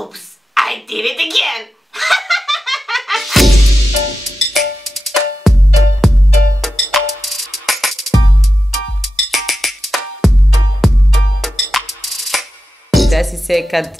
Oops, I did it again. Desi se kad uh,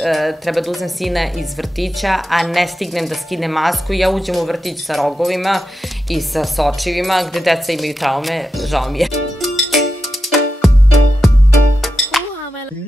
treba da uzem sina iz vrtića, a ne stignem da skinem masku, ja uđem u vrtić sa rogovima i sa sočivima, gde deca imaju traume, žao mi je.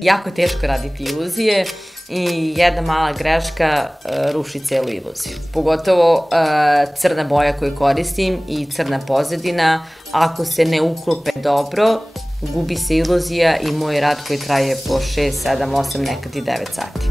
Jako je teško raditi iluzije i jedna mala greška uh, ruši celu iluziju. Pogotovo uh, crna boja koju koristim i crna pozadina, ako se ne uklope dobro, gubi se iluzija i moj rad koji traje po 6, 7, 8, nekad i 9 sati.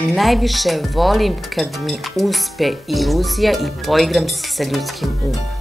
Najviše volim kad mi uspe iluzija i poigram se sa ljudskim umom.